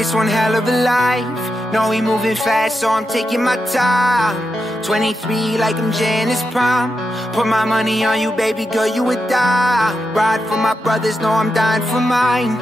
It's one hell of a life. No, we moving fast, so I'm taking my time. 23 like I'm Jordan's prime. Put my money on you, baby girl, you would die. Ride for my brothers, know I'm dying for mine.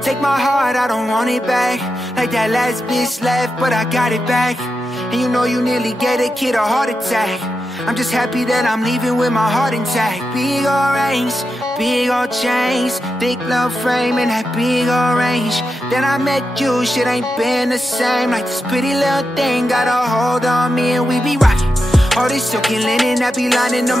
Take my heart, I don't want it back. Like that last bitch left, but I got it back. And you know you nearly gave a kid a heart attack. I'm just happy that I'm leaving with my heart intact. Big orange, big old chains, thick love frame and that big orange. Then I met you, shit ain't been the same. Like this pretty little thing got a hold on me and we be rocking. All this silky linen that be lining up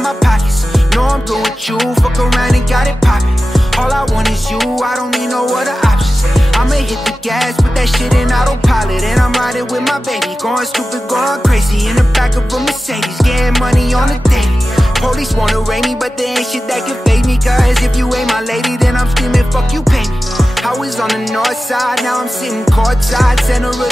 my pockets. Know I'm through with you, fuck around and got it poppin'. All I want is you, I don't need no other options. I'ma hit the gas, put that shit in autopilot, and with my baby, going stupid, going crazy in the back of a Mercedes, getting money on the daily. Police wanna raid me, but there ain't shit that can fade me. Cause if you ain't my lady, then I'm screaming, fuck you, pay me. I was on the north side, now I'm sitting courtside, center of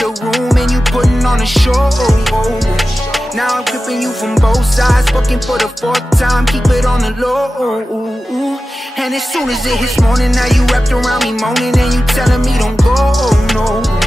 the room, and you putting on a show. Now I'm gripping you from both sides, fucking for the fourth time, keep it on the low. And as soon as it hits morning, now you wrapped around me moaning, and you telling me don't go, no.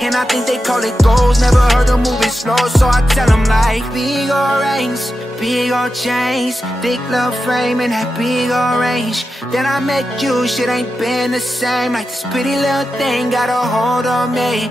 And I think they call it goals, never heard them moving slow, so I tell them like big orange, big old chains, thick love frame and that big old range Then I met you, shit ain't been the same, like this pretty little thing got a hold on me.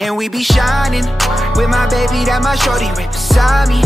And we be shining with my baby that my shorty right beside me.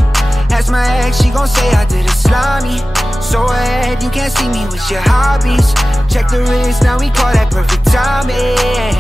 Ask my ex, she gon' say I did it slimy. So ahead, you can't see me with your hobbies. Check the wrist, now we call that perfect timing.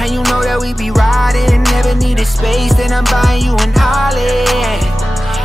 And you know that we be riding, never needed space, then I'm buying you an island.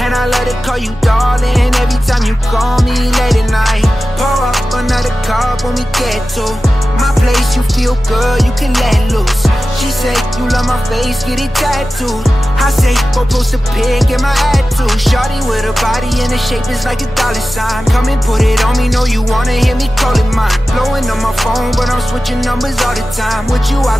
And I love to call you darling every time you call me late at night. Pour up another cup when we get to my place, you feel good, you can let loose. She say you love my face, get it tattooed. I say go post a pic, get my attitude. Shawty with a body and the shape is like a dollar sign. Come and put it on me, know you wanna hear me call it mine. Blowing on my phone, but I'm switching numbers all the time. With you, I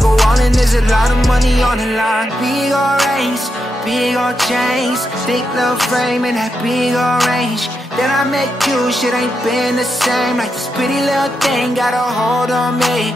go all in, there's a lot of money on the line. Big orange, big old chains, thick love frame and that big orange. Then I met you, shit ain't been the same. Like this pretty little thing got a hold on me.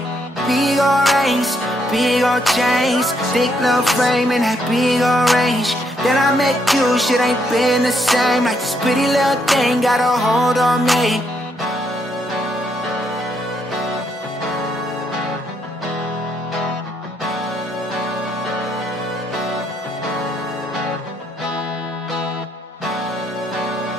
Big orange, big old chains, thick love frame and that big orange. Then I met you, shit ain't been the same. Like this pretty little thing got a hold on me.